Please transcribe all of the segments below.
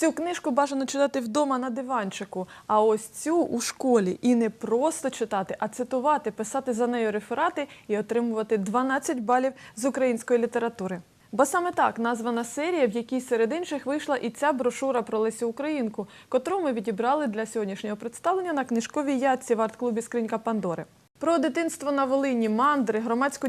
Цю книжку бажано читати вдома на диванчику, а ось цю у школі. І не просто читати, а цитувати, писати за нею реферати і отримувати 12 балів з української літератури. Бо саме так названа серія, в якій серед інших вийшла і ця брошура про Лесю Українку, котру ми відібрали для сьогоднішнього представлення на книжковій ядці в арт-клубі Скринька Пандори. Про дитинство на Волині, мандри, громадську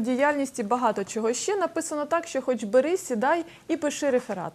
діяльність і багато чого ще написано так, що хоч бери, сідай і пиши реферат.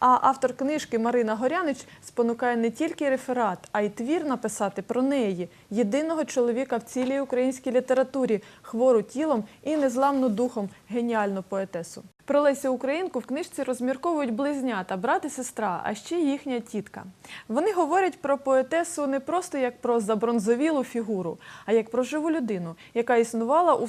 А автор книжки Марина Горянич спонукає не тільки реферат, а й твір написати про неї, єдиного чоловіка в цілій українській літературі, хвору тілом і незламну духом, геніальну поетесу. Про Лесю Українку в книжці розмірковують близнята, брат і сестра, а ще їхня тітка. Вони говорять про поетесу не просто як про забронзовілу фігуру, а як про живу людину, яка існувала у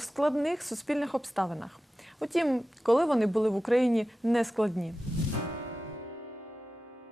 складних суспільних обставинах. Утім, коли вони були в Україні не складні.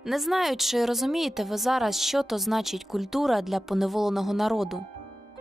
Не знаю, чи розумієте ви зараз, що то значить культура для поневоленого народу.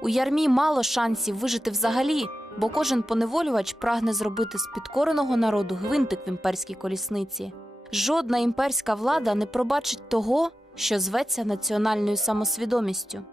У ярмі мало шансів вижити взагалі, бо кожен поневолювач прагне зробити з підкореного народу гвинтик в імперській колісниці. Жодна імперська влада не пробачить того, що зветься національною самосвідомістю.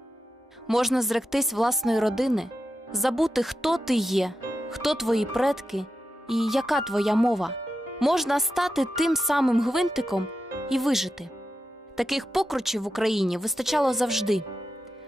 Можна зректись власної родини, забути, хто ти є, хто твої предки і яка твоя мова. Можна стати тим самим гвинтиком і вижити. Таких покручів в Україні вистачало завжди,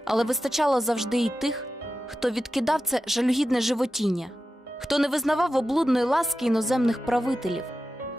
але вистачало завжди і тих, хто відкидав це жалюгідне животіння, хто не визнавав облудної ласки іноземних правителів,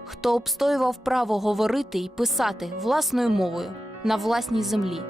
хто обстоював право говорити і писати власною мовою на власній землі,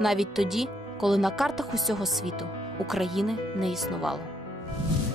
навіть тоді, коли на картах усього світу України не існувало.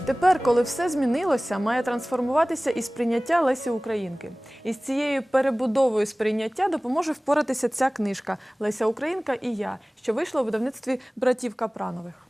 Тепер, коли все змінилося, має трансформуватися і сприйняття Лесі Українки. І з цією перебудовою сприйняття допоможе впоратися ця книжка Леся Українка і я, що вийшла у видавництві братів Капранових.